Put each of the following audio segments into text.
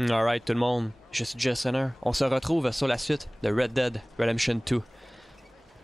Alright tout le monde, je suis Jasoner. On se retrouve sur la suite de Red Dead Redemption 2.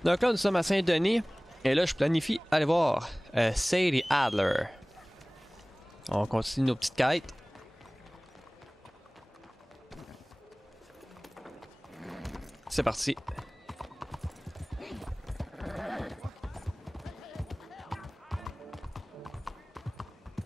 Donc là nous sommes à Saint-Denis et là je planifie aller voir euh, Sadie Adler. On continue nos petites quêtes. C'est parti.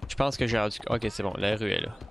Je pense que j'ai rendu... Ok c'est bon, la rue est là.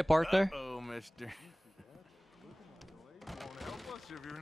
Hey, partner. Oh, mister.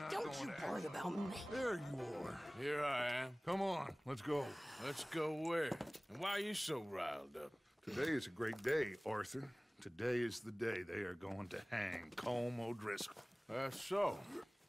Don't you worry about me. There you are. Here I am. Come on, let's go. Let's go where? And why are you so riled up? Today is a great day, Arthur. Today is the day they are going to hang Colm O'Driscoll. That's so.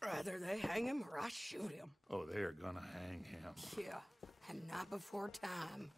Rather they hang him or I shoot him. Oh, they are gonna hang him. Yeah, and not before time.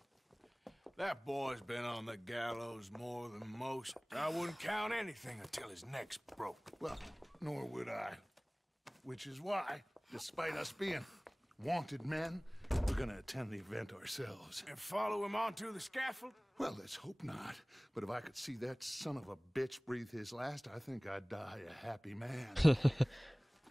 That boy's been on the gallows more than most. I wouldn't count anything until his neck's broke. Well, nor would I. Which is why, despite us being wanted men, we're gonna attend the event ourselves. And follow him onto the scaffold? Well, let's hope not. But if I could see that son of a bitch breathe his last, I think I'd die a happy man.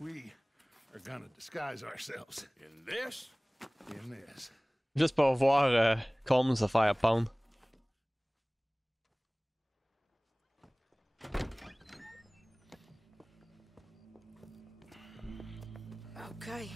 we are gonna disguise ourselves In this? in this. Juste pour voir euh, Colm se faire pendre. Okay.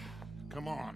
Come on.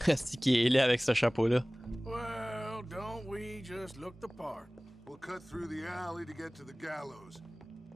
Resti qui est laid avec ce chapeau-là. Well, don't we just look the part? We'll cut through the alley to get to the gallows.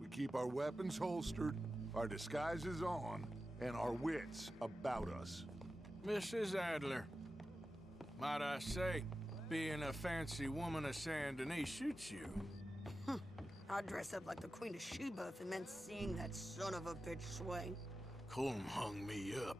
We keep our weapons holstered, our disguises on, and our wits about us. Mrs. Adler. Might I say, being a fancy woman of Saint Denis shoots you. I'd dress up like the Queen of Sheba if it meant seeing that son of a bitch swing. Colm hung me up.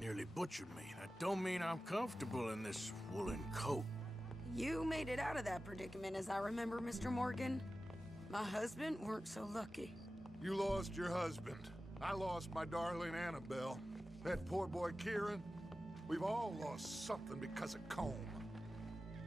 Nearly butchered me. That don't mean I'm comfortable in this woolen coat. You made it out of that predicament, as I remember, Mr. Morgan. My husband weren't so lucky. You lost your husband. I lost my darling Annabelle. That poor boy Kieran. We've all lost something because of Colm.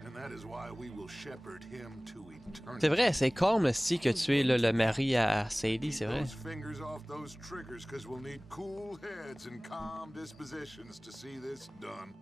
And that is why we will shepherd him to eternity. C'est vrai, c'est Colm aussi que tu tué là, le mari à Sadie, c'est vrai. Those fingers off those triggers, because we'll need cool heads and calm dispositions to see this done.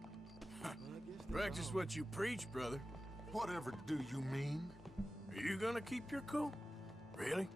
Practice what you preach, brother. Whatever do you mean? Are you gonna keep your cool? Really?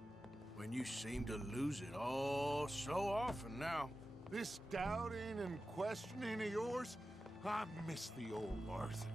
When you seem to lose it all so often now. This doubting and questioning of yours? I miss the old Arthur.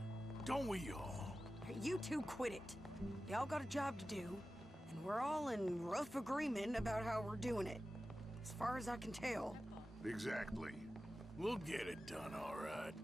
Don't we all? You two quit it. Y'all got a job to do, and we're all in rough agreement about how we're doing it. As far as I can tell. Exactly. We'll get it done, all right.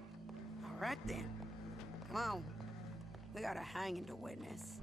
All right then. Come on. We got a hanging to witness.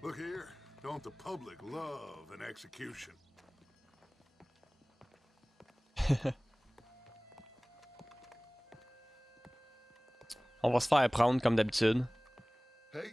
Look here. Don't the public love an execution? On va se faire prendre comme d'habitude. Hey.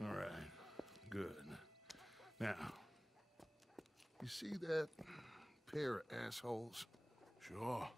All right. Good. Now, you see that pair of assholes? Sure.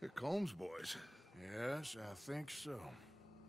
They're Colm's boys. Yes, I think so.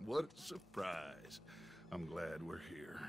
What a surprise. I'm glad we're here.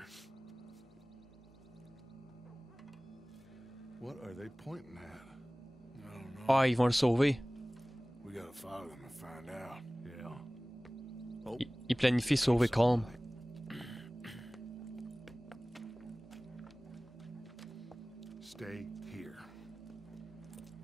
What are they pointing at? I don't know. Ah, ils vont le sauver. We gotta follow them and find out. Yeah. Oh, Il, il planifie sauver Colm. stay here.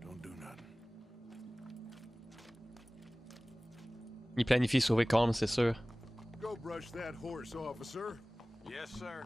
Don't do nothing. Il planifie sauver Colm, c'est sûr. Go brush that horse, officer. Yes, sir.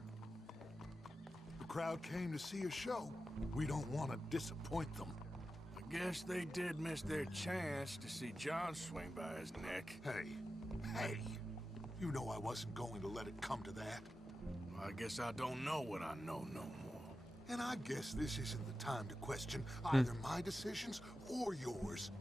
The crowd came to see a show. We don't want to disappoint them. I guess they did miss their chance to see John swing by his neck. Hey, hey, you know I wasn't going to let it come to that. I guess I don't know what I know no more. And I guess this isn't the time to question hmm. either my decisions or yours.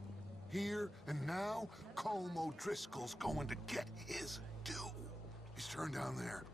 Here and now, Colm O'Driscoll's going to get his due. He's turned down there.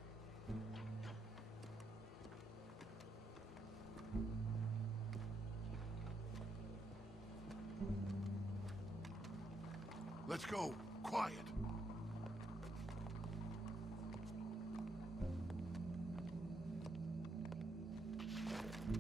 Let's go. Quiet.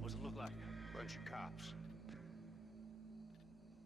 What's it look like? Bunch of cops.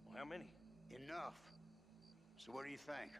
Well, how many? Enough. So what do you think?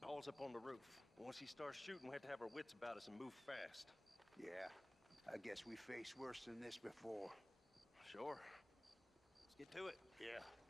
Paul's up on the roof. Once he starts shooting, we have to have our wits about us and move fast. Yeah, I guess we faced worse than this before. Sure. Let's get to it. Yeah.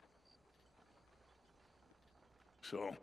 So,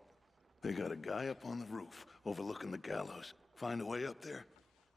they got a guy up on the roof overlooking the gallows. Find a way up there,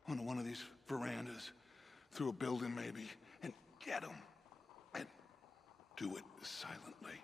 onto one of these verandas, through a building maybe, and get him. And do it silently.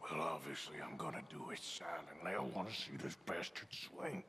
Well, obviously, I'm gonna do it silently. I wanna see this bastard swing.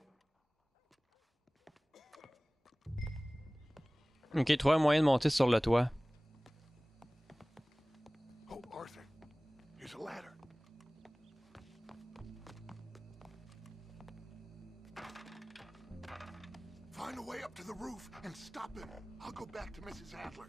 Ok, trouver un moyen de monter sur le toit. Roof and stop him. I'll go back to Mrs. Adler.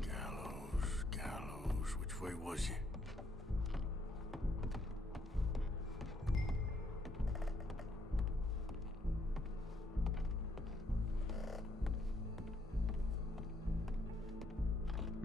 Gallows, gallows. Which way was he?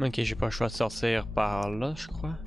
Ok, j'ai pas le choix de sortir par là, je crois.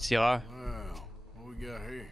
Tireur? Well, what we got here?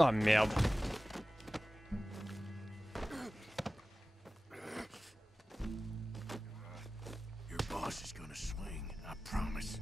Oh merde. Your boss is gonna swing, I promise.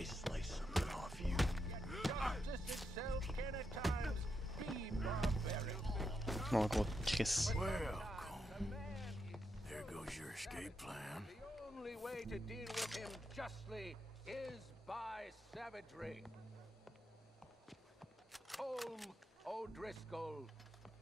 Me slice something off you. Mon gros Chris. Well, Colm, there goes your escape plan. The only way to deal with him justly is by savagery. Colm O'Driscoll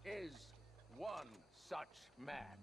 is one such man.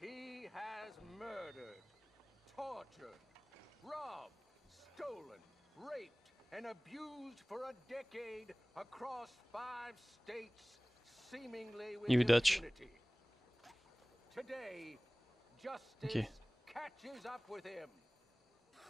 He has murdered, tortured, robbed, stolen, raped, and abused for a decade across five states, seemingly with You Dutch. impunity. Today, justice Okay. catches up with him.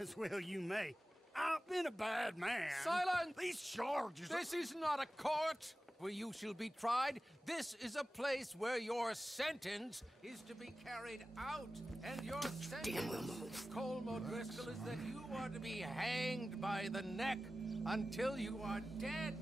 As well you may. I've been a bad man. Silence! These charges are- This is not a court where you shall be tried. This is a place where your sentence is to be carried out. And your sentence, Colm O'Driscoll, is that you are to be hanged by the neck until you are dead.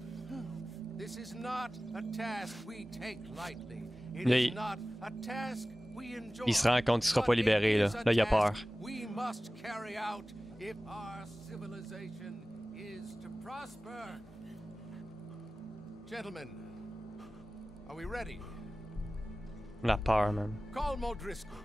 This is not a task we take lightly. It Là, is il- not a task we enjoy. il se rend compte qu'il sera pas libéré, là. Là, il a peur. We must carry out if our civilization is to prosper. Gentlemen, are we ready? La peur, Call Colm O'Driscoll.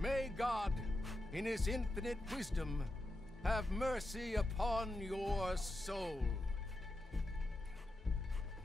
May God, in his infinite wisdom, have mercy upon your soul.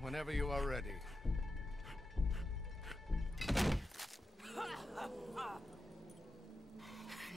Whenever you are ready.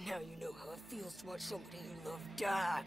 Now you know how it feels to watch somebody you love die.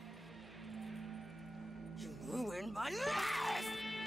You ruined my life!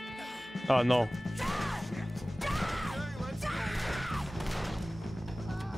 Oh non.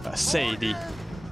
Ah, Sadie.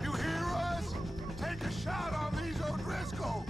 You hear us? Take a shot on these O'Driscolls.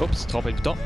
Oups, trompé le bouton.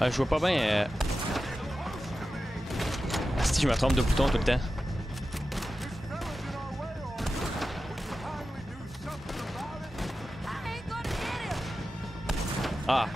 Ah, je vois pas bien. Euh... Si je me trompe de bouton tout le temps. Ah.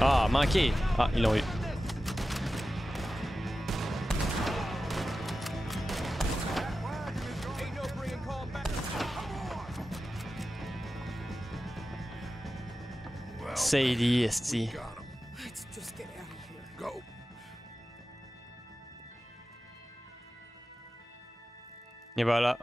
Ah, manqué. Ah, ils l'ont eu. Sadie, esti. Et voilà.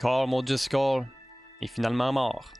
Carl Modus Call est finalement mort.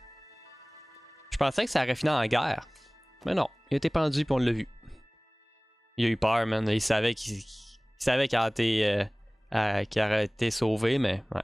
Je pensais que ça aurait fini en guerre. Mais non, il a été pendu puis on l'a vu. Il a eu peur, man. Il savait qu'il il savait qu'il a été, euh, euh, qu'il aurait été sauvé, mais ouais.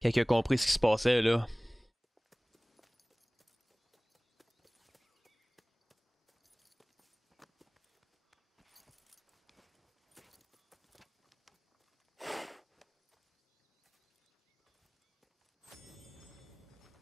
Quelqu'un a compris ce qui se passait là.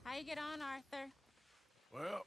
How you get on, Arthur? Well,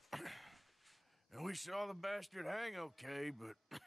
and we saw the bastard hang okay, but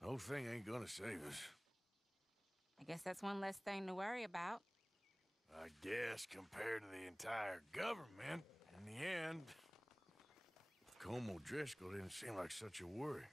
the whole thing ain't gonna save us. I guess that's one less thing to worry about. I guess compared to the entire government, in the end, Colm O'Driscoll didn't seem like such a worry.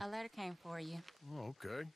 A letter came for you. Oh, okay.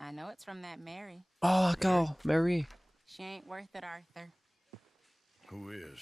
I know it's from that Mary. Oh, encore, Mary. She ain't worth it, Arthur. Who is?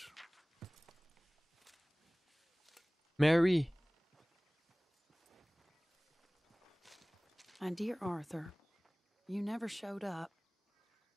Mary. My dear Arthur, you never showed up.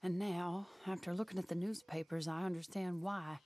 And now, after looking at the newspapers, I understand why.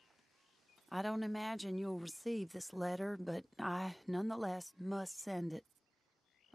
I don't imagine you'll receive this letter, but I nonetheless must send it.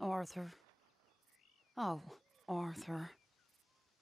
Arthur. Oh, Arthur.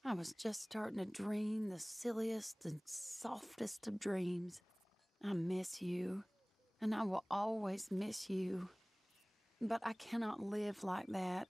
I was just starting to dream the silliest and softest of dreams. I miss you, and I will always miss you. But I cannot live like that.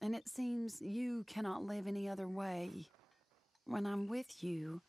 And it seems you cannot live any other way. When I'm with you,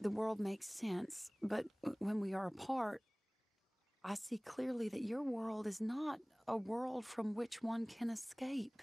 the world makes sense, but when we are apart, I see clearly that your world is not a world from which one can escape.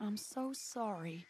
I'm so sorry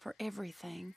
for everything.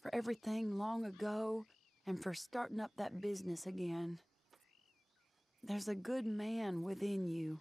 For everything long ago and for starting up that business again. There's a good man within you,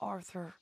Arthur,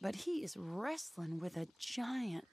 but he is wrestling with a giant.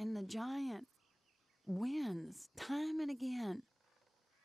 And the giant wins time and again.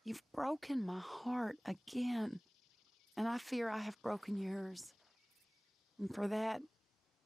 You've broken my heart again, and I fear I have broken yours. And for that,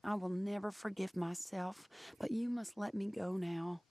I will never forgive myself, but you must let me go now.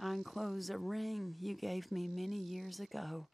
I enclose a ring you gave me many years ago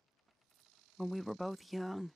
when we were both young.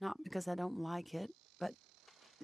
Not because I don't like it, but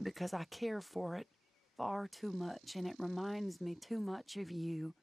because I care for it far too much and it reminds me too much of you.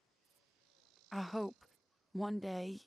I hope one day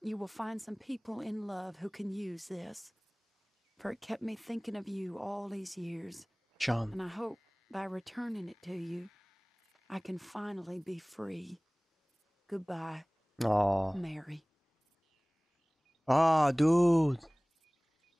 you will find some people in love who can use this, for it kept me thinking of you all these years. John. And I hope by returning it to you, I can finally be free. Goodbye, Oh. Mary. Ah, dude.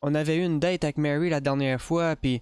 On avait eu une date avec Mary la dernière fois, puis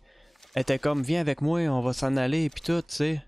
était comme, viens avec moi, on va s'en aller, puis tout, tu sais.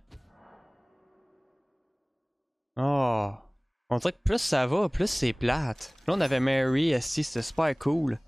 Oh. On dirait que plus ça va, plus c'est plate. Là, on avait Mary, si c'était super cool.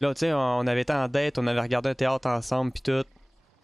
Là, tu sais, on avait été en date, on avait regardé un théâtre ensemble, puis tout.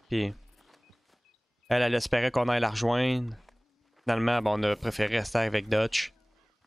Puis. Elle, elle espérait qu'on aille la rejoindre. Finalement, bon, on a préféré rester avec Dutch.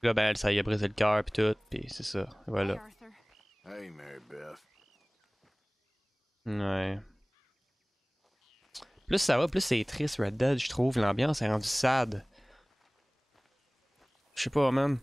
Là, ben, ça y a brisé le cœur, puis tout. Puis c'est ça. Voilà. Hey, Mary Beth. Ouais. Plus ça va, plus c'est triste, Red Dead, je trouve. L'ambiance est rendue sad. Je sais pas, man.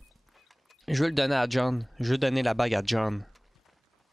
Je veux le donner à John. Je veux donner la bague à John.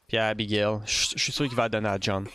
Puis à Abigail. Je suis sûr qu'il va la donner à John.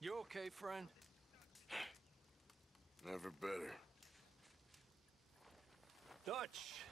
You okay, friend? Never better. Dutch.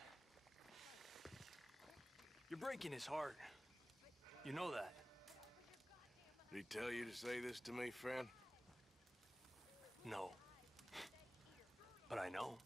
You're breaking his heart. You know that. Did he tell you to say this to me, friend? No. But I know.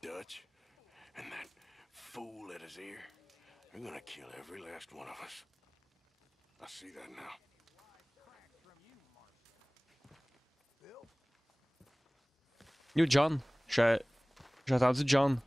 Dutch and that fool at his ear. They're gonna kill every last one of us. I see that now. Yo, John. J'ai j'ai entendu John.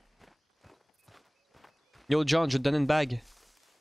Yo, John, je vais te donner une bague.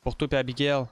Pour toi et Abigail.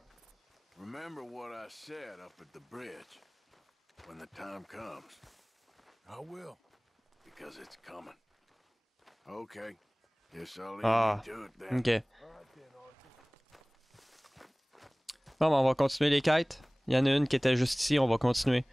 Remember what I said up at the bridge. When the time comes. I will. Because it's coming. Okay. Guess I'll leave Ah, it then. ok. Bon, ben, on va continuer les quêtes. Il y en a une qui était juste ici, on va continuer.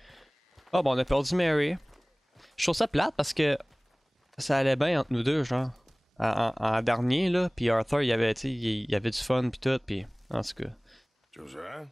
Ah, bon, on a perdu Mary. Je trouve ça plate parce que ça allait bien entre nous deux, genre. En, en- en dernier, là, puis Arthur, il y avait, il il avait du fun, puis tout, puis en tout cas. Josiah?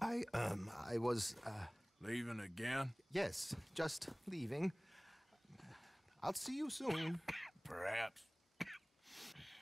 I, um, I was, uh, Leaving again? yes, just leaving. I'll see you soon. Perhaps.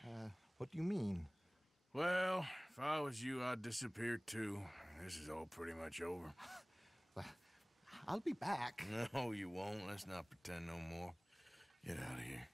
Uh, what do you mean? Well, if I was you, I'd disappear too. This is all pretty much over. I'll be back. No, you won't. Let's not pretend no more. Get out of here.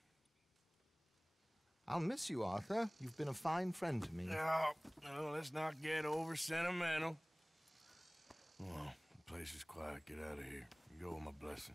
I'll miss you, Arthur. You've been a fine friend to me. No, no, let's not get over sentimental. Well, the place is quiet. Get out of here. You go with my blessing.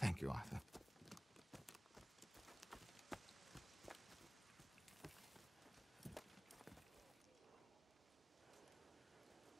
Thank you, Arthur.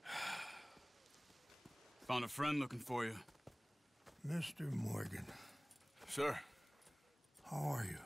Found a friend looking for you. Mr. Morgan, Sir, how are you?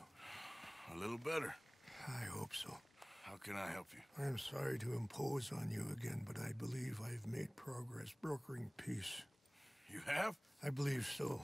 a little better. I hope so. How can I help you? I am sorry to impose on you again, but I believe I've made progress brokering peace. You have? I believe so.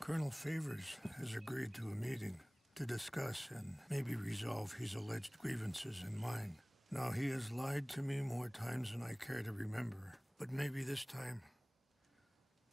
Colonel Favours has agreed to a meeting to discuss and maybe resolve his alleged grievances and mine. Now, he has lied to me more times than I care to remember, but maybe this time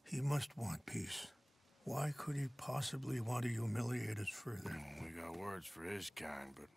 he must want peace. Why could he possibly want to humiliate us further? We got words for his kind, but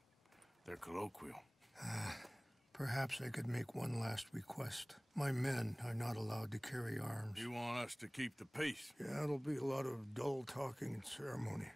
they're colloquial. Perhaps I could make one last request. My men are not allowed to carry arms. You want us to keep the peace? Yeah, it'll be a lot of dull talking and ceremony.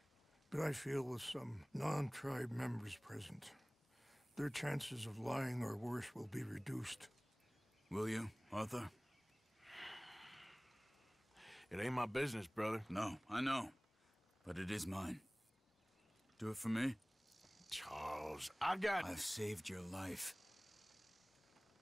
But I feel with some non-tribe members present, their chances of lying or worse will be reduced. Will you, Arthur? It ain't my business, brother. No, I know. But it is mine. Do it for me? Charles, I got... I've saved your life.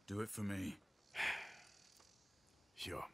Do it for me. Sure.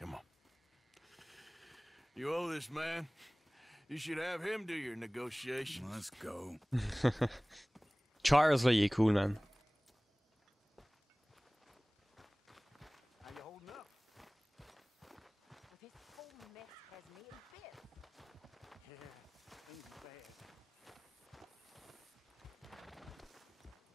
Come on. You owe this man. You should have him do your negotiations. Let's go. Charles, are you cool, man.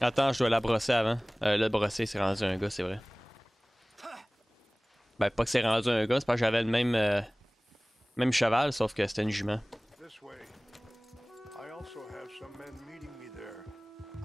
Attends, je dois la brosser avant. Euh, le brosser, c'est rendu un gars, c'est vrai. Ben, pas que c'est rendu un gars, c'est parce que j'avais le même, euh, même cheval, sauf que c'était une jument. This way. I also have some men meeting me there.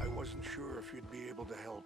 I wasn't sure if you'd be able to help.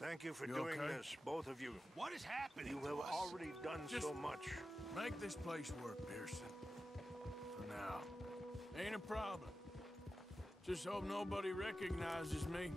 Thank you for You doing okay? this, both of you. What is happening You to have us? already done Just- so much. Make this place work, Pearson. For now. Ain't a problem. Just hope nobody recognizes me.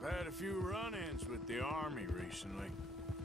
I've had a few run-ins with the army recently.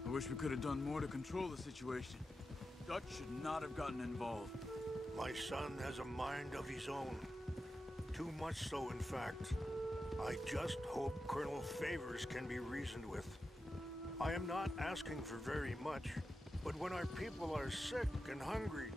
I wish we could have done more to control the situation. Dutch should not have gotten involved. My son has a mind of his own. Too much so, in fact. I just hope Colonel Favours can be reasoned with. I am not asking for very much, but when our people are sick and hungry,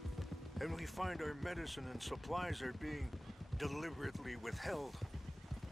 and we find our medicine and supplies are being deliberately withheld,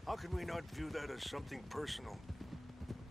how can we not view that as something personal?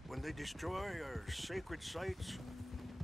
When they destroy our sacred sites,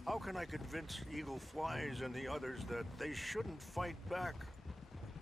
how can I convince Eagle Flies and the others that they shouldn't fight back?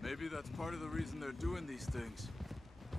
Maybe that's part of the reason they're doing these things.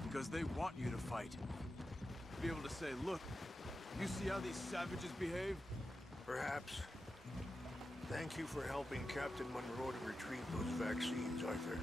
Because they want you to fight. To Be able to say, look, you see how these savages behave? Perhaps. Thank you for helping Captain Monroe to retrieve those vaccines, Arthur.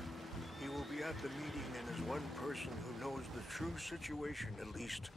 He will be at the meeting, and as one person who knows the true situation, at least,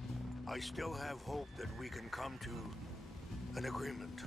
I still have hope that we can come to an agreement.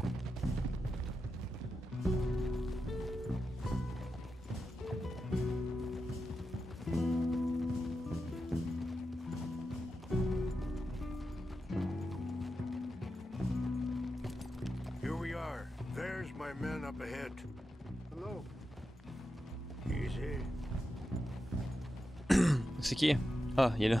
C'est qui? Ah, il est là.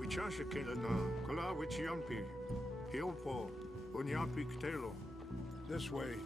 Wichashikilana, Kala Wichiampi, Hilpo, Unyapi Ktelo. This way.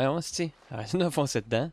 Voyons, c'est. Arrête de foncer dedans.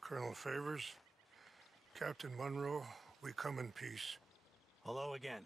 Colonel Favours, Captain Monroe, we come in peace. Hello again.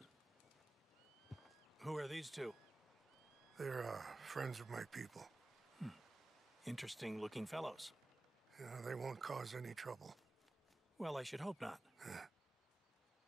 Who are these two? They're uh, friends of my people. Interesting looking fellows. Yeah, they won't cause any trouble. Well, I should hope not.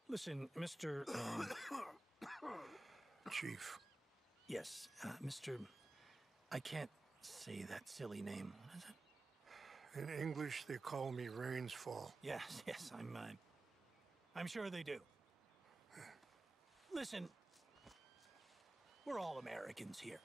Listen, Mr. Um, Chief. yes, uh, Mr. I can't say that silly name. What is it? In English, they call me Rains Fall. Yes, yes, I'm. Uh, I'm sure they do. Listen, we're all Americans here,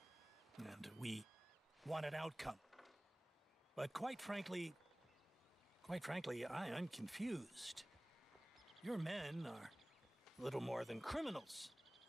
and we want an outcome. But quite frankly, quite frankly, I am confused. Your men are little more than criminals,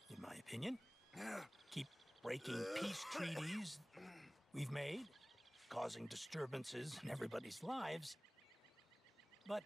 in my opinion. Keep breaking peace treaties we've made, causing disturbances in everybody's lives. But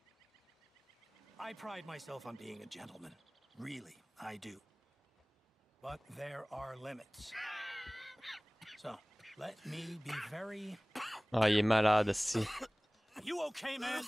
I pride myself on being a gentleman. Really, I do. But there are limits. So, let me be very. Ah, il est malade, aussi. You okay, man?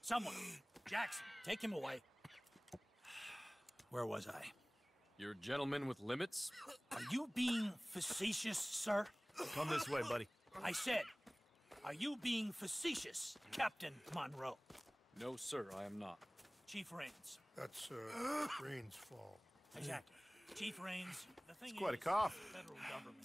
Someone. Jackson, take him away. Where was I? You're a gentleman with limits? Are you being facetious, sir? Come this way, buddy. I said, are you being facetious, Captain Monroe? No, sir, I am not. Chief Rains. That's uh, Rains Fall. Exactly. Chief Rains, the thing It's quite a is, cough. federal government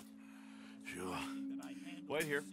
Sure. that I handle Wait here.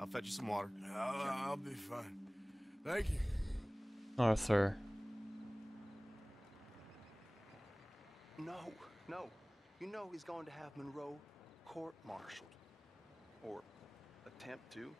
I'll fetch you some water. I'll, I'll be fine. Thank you. Arthur. No, no. You know he's going to have Monroe court-martialed. Or attempt to.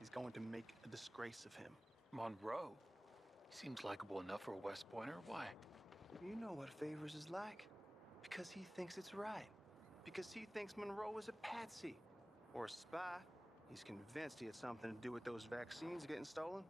He's going to make a disgrace of him. Monroe? He seems likable enough for a West Pointer. Why? You know what Favours is like. Because he thinks it's right. Because he thinks Monroe is a patsy. Or a spy. He's convinced he had something to do with those vaccines getting stolen.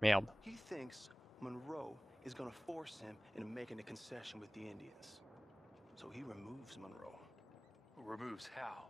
Merde. He thinks Monroe is gonna force him into making a concession with the Indians. So he removes Monroe. Removes how?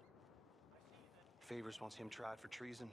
Favours wants him tried for treason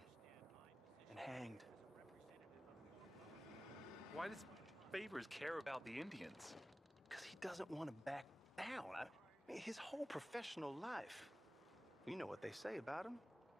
and hanged. Why does Favours care about the Indians? Because he doesn't want to back down. I mean, his whole professional life, You know what they say about him.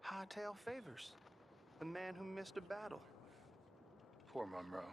Hightail Favours. The man who missed a battle. Poor Monroe.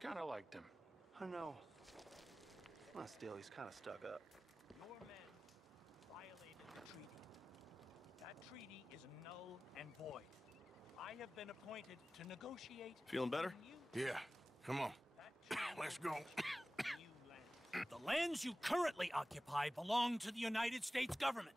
Kinda liked him. I know. Well, still, he's kind of stuck up. Your men violated the treaty. That treaty is null and void. I have been appointed to negotiate. Feeling better? Yeah. Come on. Let's go. The lands you currently occupy belong to the United States government.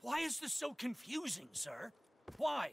Why is this so confusing, sir? Why?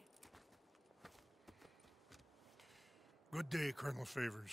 Good day, Colonel Favours.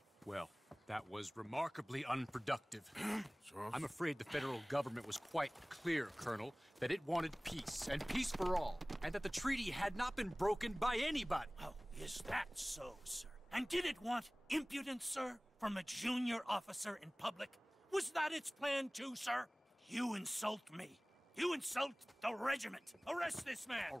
Well, that was remarkably unproductive. I'm afraid the federal government was quite clear, Colonel, that it wanted peace, and peace for all, and that the treaty had not been broken by anybody. Oh, is that so, sir? And did it want impudence, sir, from a junior officer in public? Was that its plan too, sir? You insult me. You insult the regiment. Arrest this man.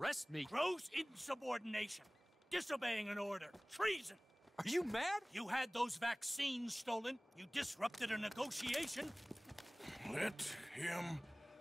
Arrest me? Gross insubordination. Disobeying an order. Treason. Are you mad? You had those vaccines stolen. You disrupted a negotiation. Let him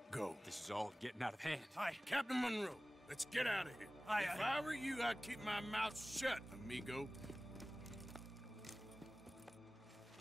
go. This is all getting out of hand. Hi. Captain Monroe, let's get out of here. Aye, if aye. I were you, I'd keep my mouth shut, amigo.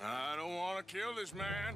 I don't want to kill this man,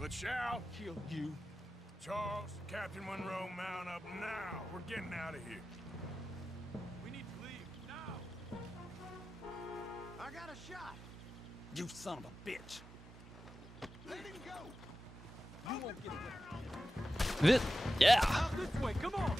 but shall kill you. Charles, Captain Monroe, mount up now. We're getting out of here. We need to leave now. I got a shot. You son of a bitch. Let him go. You won't get away. Vite! Yeah! Out this way, come on!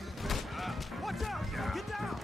Watch out! Get down!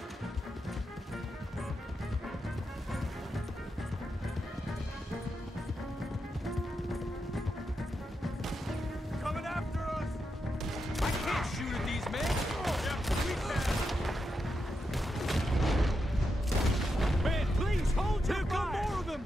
Hold your Here come more of them!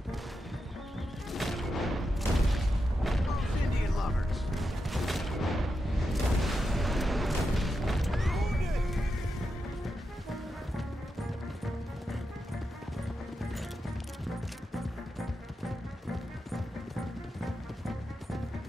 Those Indian lovers.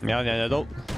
Merde, y'en a d'autres.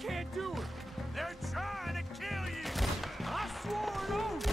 Can't do it! They're trying to kill you. I swore an oath!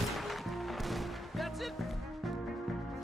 That's it!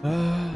Ah.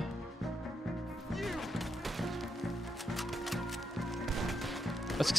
Où est-ce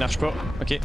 Marche pas. Ok.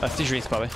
Ah si, je viens, c'est pas vrai.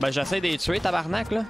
Ben j'essaie de les tuer, tabarnak, là.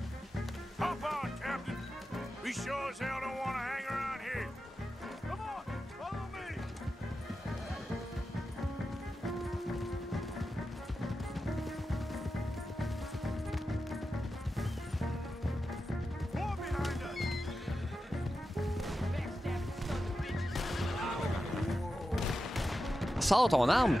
Sors ton arme!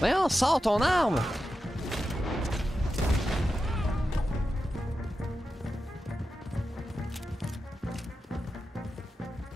Voyons, sors ton arme!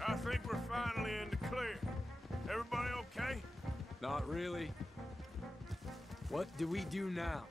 I think we're finally in the clear. Everybody okay? Not really. What do we do now?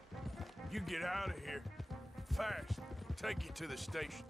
You get out of here. Fast. Take you to the station.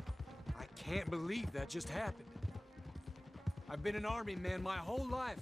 I can't believe that just happened. I've been an army man my whole life.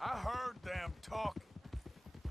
I heard them talking.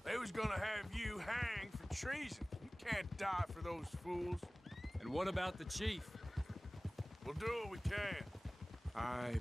They was gonna have you hanged for treason. You can't die for those fools. And what about the chief? We'll do what we can. I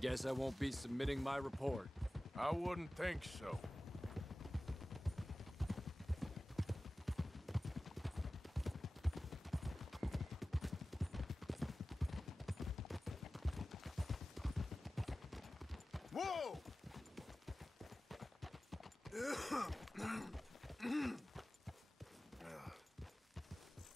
guess I won't be submitting my report. I wouldn't think so.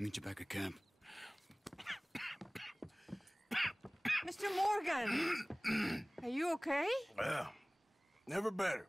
Meet you back at camp. Mr. Morgan! Are you okay? Well, never better.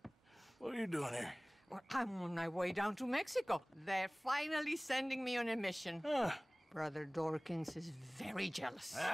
What are you doing here? Well, I'm on my way down to Mexico. They're finally sending me on a mission. Brother Dorkins is very jealous.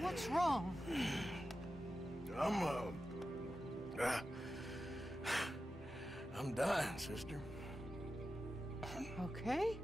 What's wrong? I'm, uh, uh, I'm dying, sister. Okay.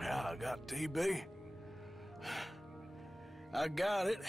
Yeah, I got TB. I got it.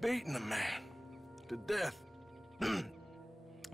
Beating a man to death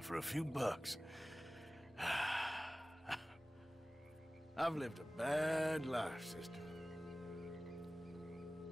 for a few bucks. I've lived a bad life, sister.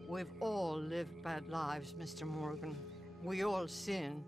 We've all lived bad lives, Mr. Morgan. We all sin.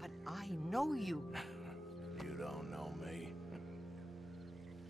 But I know you. You don't know me.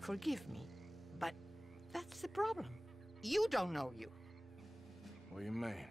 Forgive me, but that's the problem. You don't know you. What do you mean?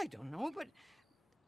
I don't know, but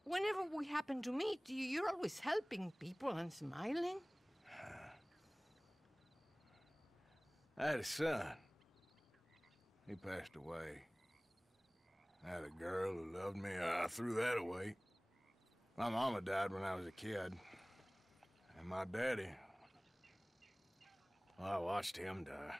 whenever we happen to meet, you, you're always helping people and smiling. I had a son. He passed away. I had a girl who loved me. I threw that away. My mama died when I was a kid. And my daddy... Well, I watched him die.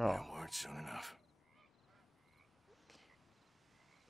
Oh. That weren't soon enough.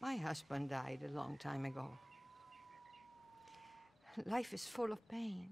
My husband died a long time ago. Life is full of pain.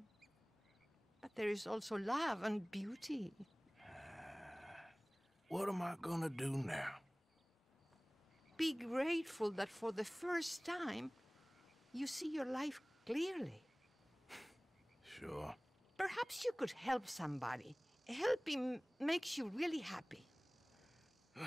But there is also love and beauty. What am I gonna do now? Be grateful that for the first time, you see your life clearly. Sure. Perhaps you could help somebody. Helping makes you really happy.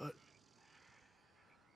But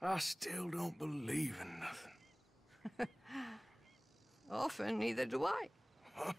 I still don't believe in nothing. Often, neither do I.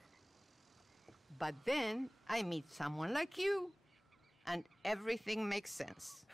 But then I meet someone like you, and everything makes sense.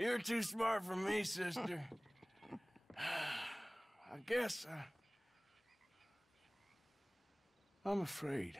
You're too smart for me, sister. I guess I... I'm afraid.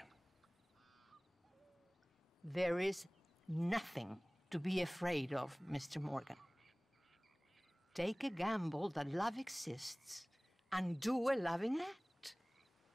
There is nothing to be afraid of, Mr. Morgan. Take a gamble that love exists and do a loving act.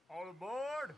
All aboard!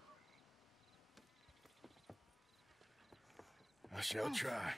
I shall try.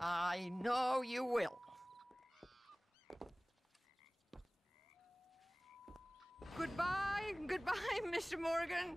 I know you will. Goodbye, Goodbye, Mr. Morgan.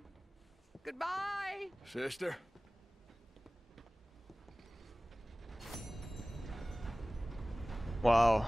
Goodbye. Sister? Wow.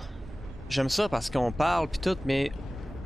J'aime ça parce qu'on parle pis tout, mais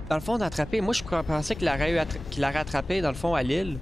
dans le fond d'attraper, moi je pensais qu'il aurait, qu'il aurait attrapé dans le fond à l'île.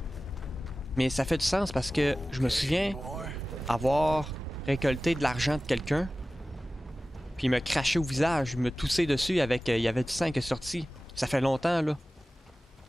Mais ça fait du sens parce que je me souviens avoir récolté de l'argent de quelqu'un, puis il me crachait au visage, me toussait dessus avec. euh, il y avait du sang qui est sorti. Ça fait longtemps là.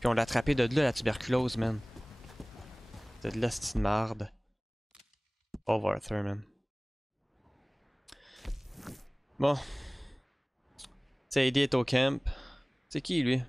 Puis on l'a attrapé de là la tuberculose, man. C'est de là, c'est une marde. Pauvre Arthur, man. Bon. Sadie est au camp. C'est qui lui?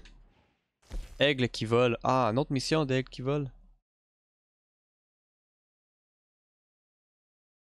Aigle qui vole. Ah, une autre mission d'aigle qui vole.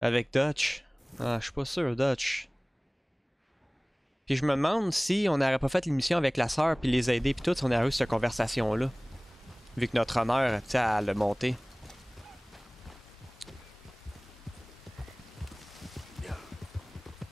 Avec Dutch. Ah, je suis pas sûr, Dutch. Puis je me demande si on n'aurait pas fait l'émission avec la sœur puis les aider puis tout, si on aurait eu cette conversation-là. Vu que notre honneur, tu sais, à le monter.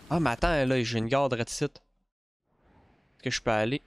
Ah, mais attends, là, j'ai une garde red site. Est-ce que je peux aller?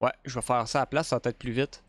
Ouais, je vais faire ça à la place, ça va être plus vite.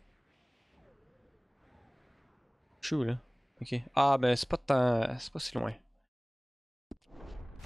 Où, là? Ok. Ah, ben, c'est pas tant... C'est pas si loin.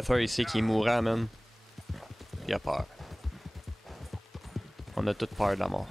Arthur ici qui est mourant, man. Il a peur. On a toute peur de la mort.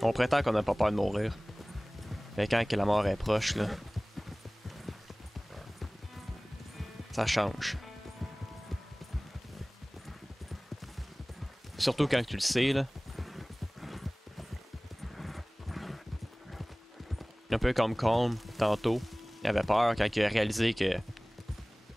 On prétend qu'on n'a pas peur de mourir. Mais quand que la mort est proche, là. Ça change. Surtout quand tu le sais, là. Un peu comme Colm, tantôt. Il avait peur quand il a réalisé que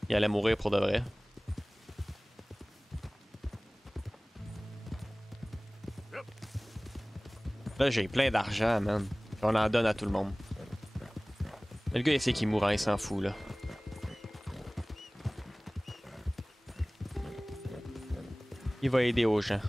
il allait mourir pour de vrai. Là, j'ai plein d'argent, man. On en donne à tout le monde. Le gars, il sait qu'il mourra, il s'en fout, là. Il va aider aux gens.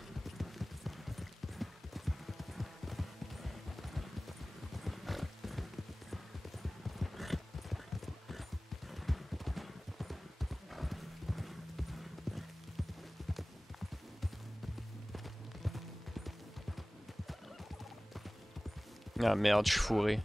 Merde, je suis fourré.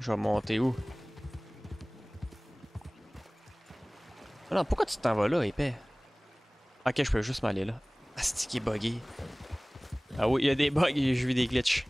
Je vais monter où? Ah non, pourquoi tu t'en vas là, épais? Ok, je peux juste m'aller là. Ah, c'est qui est buggé. Ah oui, il y a des bugs et j'ai vu des glitches.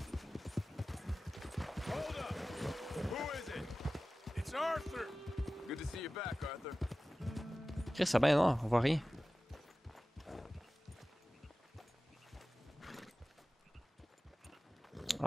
Chris, c'est bien noir, on voit rien.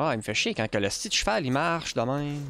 Ah, il me fait chier quand que le style cheval il marche de même.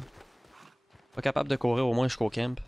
Pas capable de courir au moins jusqu'au camp.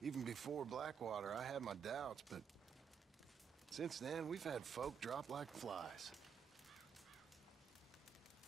Even before since then, we've had folk drop like flies.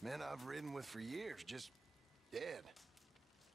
Men I've ridden with for years, just dead.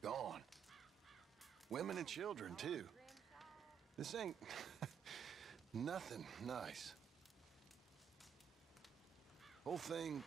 Gone. Women and children, too. This ain't nothing nice. Whole thing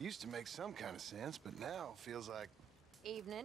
used to make some kind of sense, but now feels like Evening.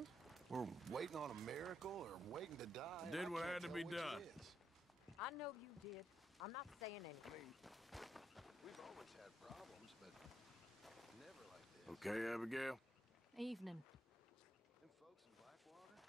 we're waiting on a miracle or waiting to die. Did what had to be done. I know you did. I'm not saying anything. We've always had problems, but never like this. Okay, Abigail? Evening. Them folks in Blackwater,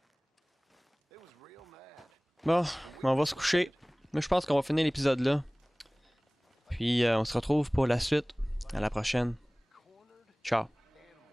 they was real mad. Bon, on va se coucher. Mais je pense qu'on va finir l'épisode là. Puis euh, on se retrouve pour la suite. À la prochaine. Ciao.